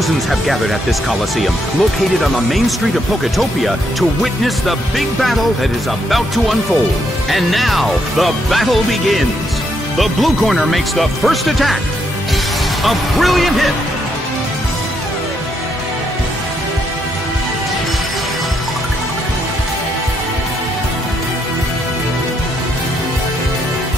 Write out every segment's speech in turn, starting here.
Thousands have gathered at this Coliseum, located on the main street of Poketopia, to witness the big battle that is about to unfold. And now, the battle begins. The blue corner makes the first attack. A brilliant hit.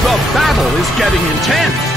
The battle is getting intense.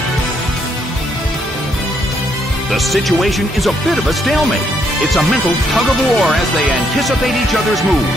The situation is a bit of a stalemate. It's a mental tug of war as they anticipate each other's move.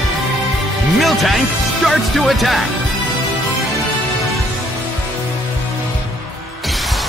Miltank starts to attack.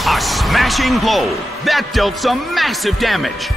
A smashing blow. That dealt some massive damage.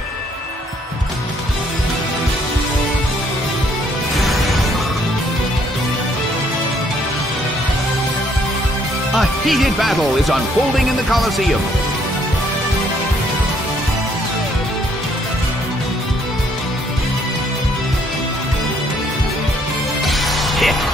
A heated battle is unfolding in the Colosseum.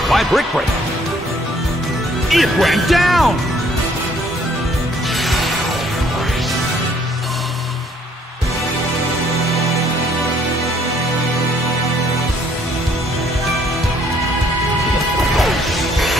By Brick Break. It went down!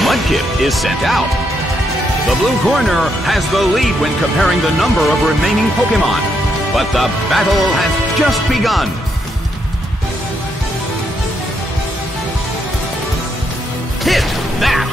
Mudkip is sent out. The blue corner has the lead when comparing the number of remaining Pokemon. But the battle has just begun.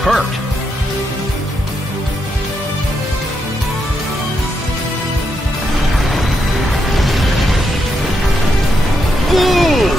Hurt! Ooh!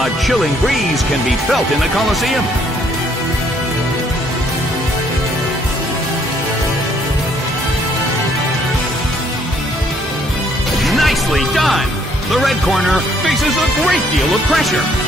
A chilling breeze can be felt in the Colosseum. Nicely done! The red corner faces a great deal of pressure.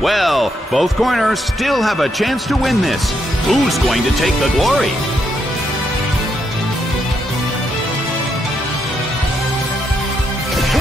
Well, both corners still have a chance to win this. Who's going to take the glory?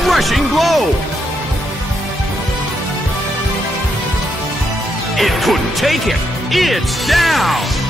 Rushing blow! It couldn't take it. It's down.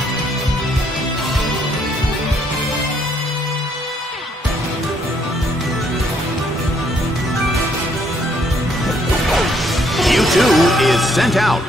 Mewtwo is sent out.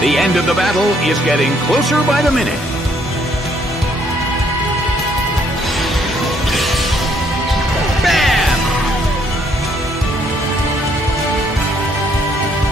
The end of the battle is getting closer by the minute. Bam!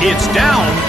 It's down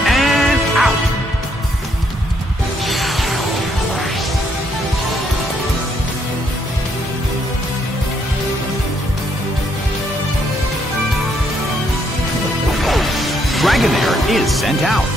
is sent out.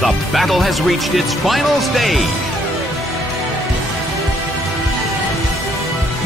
The battle has reached its final stage.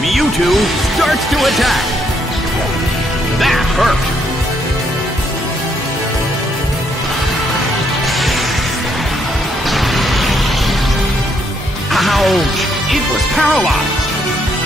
Mewtwo starts to attack. That hurt. Ouch! It was paralyzed.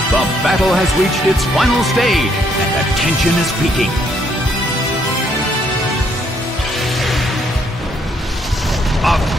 The battle has reached its final stage, and the tension is peaking.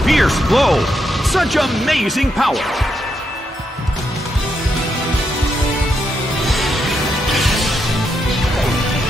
Fierce blow! Such amazing power!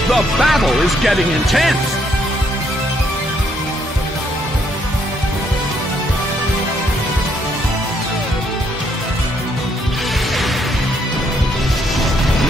The battle is getting intense!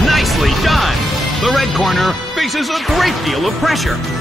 Nicely done! The red corner faces a great deal of pressure.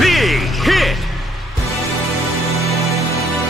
Big hit!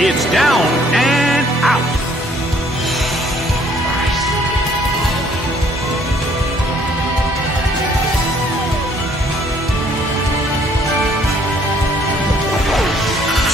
It's down and out.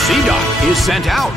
Seedot is sent out.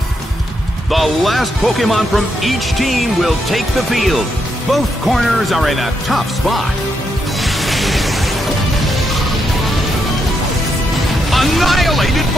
The last Pokemon from each team will take the field. Both corners are in a tough spot.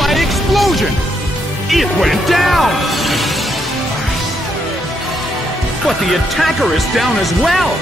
by an explosion! It went down! But the attacker is down as well!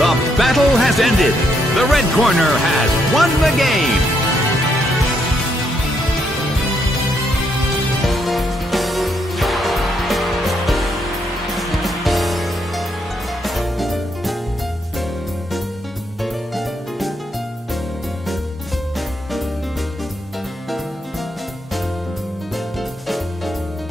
The battle has ended! The red corner has won the game!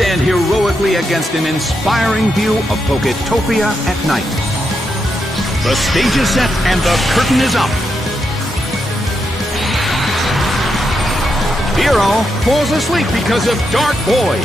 Stand heroically against an inspiring view of Poketopia at night. The stage is set and the curtain is up. Fearow falls asleep because of Dark Void.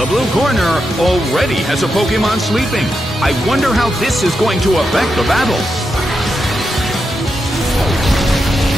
The blue corner already has a Pokemon sleeping. I wonder how this is going to affect the battle.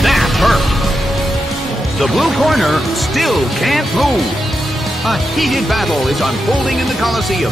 That hurt. The blue corner still can't move. A heated battle is unfolding in the Colosseum.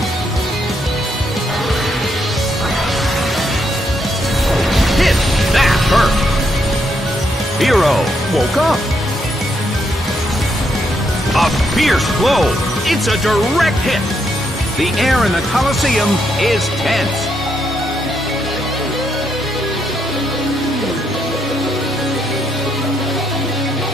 Hit! That hurt! Fearow woke up. A fierce blow. It's a direct hit. The air in the Colosseum is tense.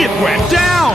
It went down!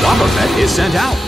Wobbuffet is sent out.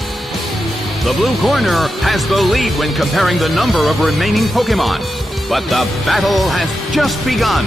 The blue corner has the lead when comparing the number of remaining Pokemon. But the battle has just begun.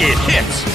It hits.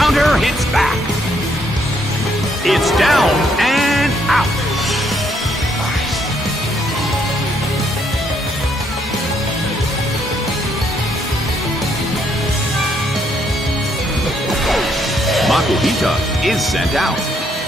Counter hits back. It's down and out. Makuhita is sent out.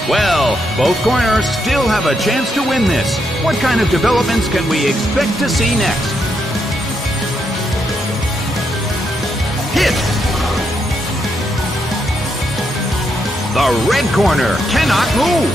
Well, both corners still have a chance to win this. What kind of developments can we expect to see next? The red corner cannot move.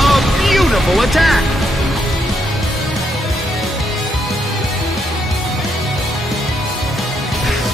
A beautiful attack.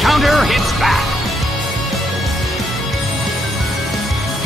Counter hits back.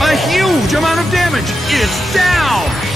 A huge amount of damage. It's down.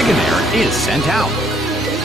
Dragonair is sent out.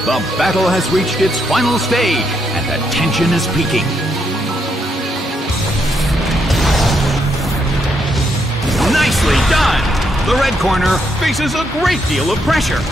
The battle has reached its final stage, and the tension is peaking. Nicely done! The red corner faces a great deal of pressure.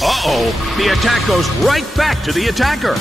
Uh-oh, the attack goes right back to the attacker.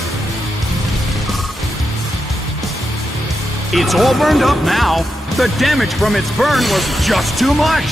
It's all burned up now. The damage from its burn was just too much.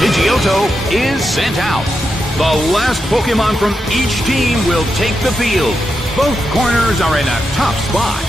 Pidgeotto is sent out. The last Pokemon from each team will take the field. Both corners are in a tough spot.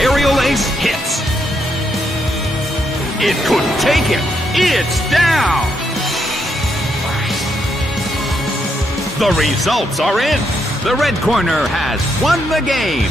Aerial Ace hits. It couldn't take him. It's down. The results are in. The red corner has won the game.